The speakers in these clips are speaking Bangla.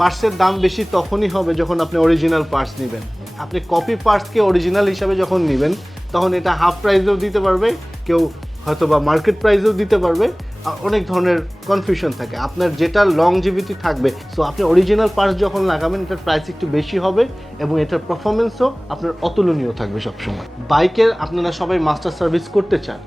পার্টসের দাম বেশি তখনই হবে যখন আপনি অরিজিনাল পার্টস নেবেন। আপনি কপি পার্টসকে অরিজিনাল হিসাবে যখন নেবেন, তখন এটা হাফ প্রাইসেও দিতে পারবে, কেউ হয়তো বা মার্কেট প্রাইসেও দিতে পারবে, আর অনেক ধরনের কনফিউশন থাকে। আপনার যেটা লংজিভিটি থাকবে সো আপনি অরিজিনাল পার্টস যখন লাগাবেন, এটার প্রাইস একটু বেশি হবে এবং এটার পারফরমেন্সও আপনার অতুলনীয় থাকবে সবসময়। বাইকের আপনারা সবাই মাস্টার সার্ভিস করতে চান,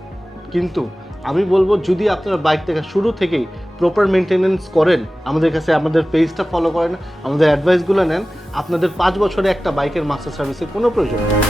কিন্তু আমি বলব যদি আপনারা বাইকটাকে শুরু থেকেই প্রপার মেনটেনেন্স করেন আমাদের কাছে আমাদের পেজটা ফলো করেন আমাদের অ্যাডভাইসগুলো নেন আপনাদের পাঁচ বছরে একটা বাইকের মাস্টার সার্ভিসের কোনো প্রয়োজন নেই।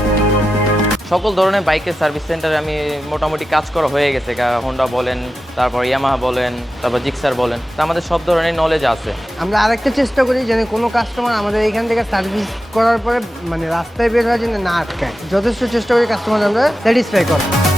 সকল ধরনের বাইকের সার্ভিস সেন্টারে আমি মোটামুটি কাজ করা হয়ে গেছে। হোন্ডা বলেন তারপর ইয়ামাহা বলেন তারপর জিক্সার বলেন তা আমাদের সব ধরনের নলেজ আছে। আমরা আরেকটা চেষ্টা করি যেন কোনো কাস্টমার আমাদের এখান থেকে সার্ভিস করার পরে মানে রাস্তায় বের হওয়ার জন্য না আটকায়। যথেষ্ট চেষ্টা করি কাস্টমার আমরা স্যাটিসফাই করার।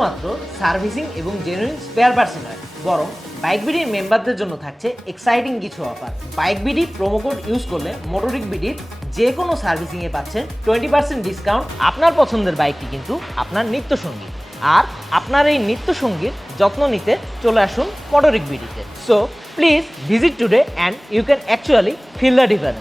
শুধুমাত্র সার্ভিসিং এবং জেনুইন স্পেয়ার পার্টসই নয়, বরং বাইক বিডির মেম্বারদের জন্য থাকছে এক্সাইটিং কিছু offer bike BD promo code use করলে মোটরিক বিডির যে কোনো সার্ভিসিংয়ে পাচ্ছেন টোয়েন্টি পার্সেন্ট ডিসকাউন্ট আপনার পছন্দের বাইকটি কিন্তু আপনার নিত্যসঙ্গী। আর আপনার এই নিত্যসঙ্গীর যত্ন নিতে চলে আসুন মোটরিক বিডিতে so please visit today and you can actually feel the difference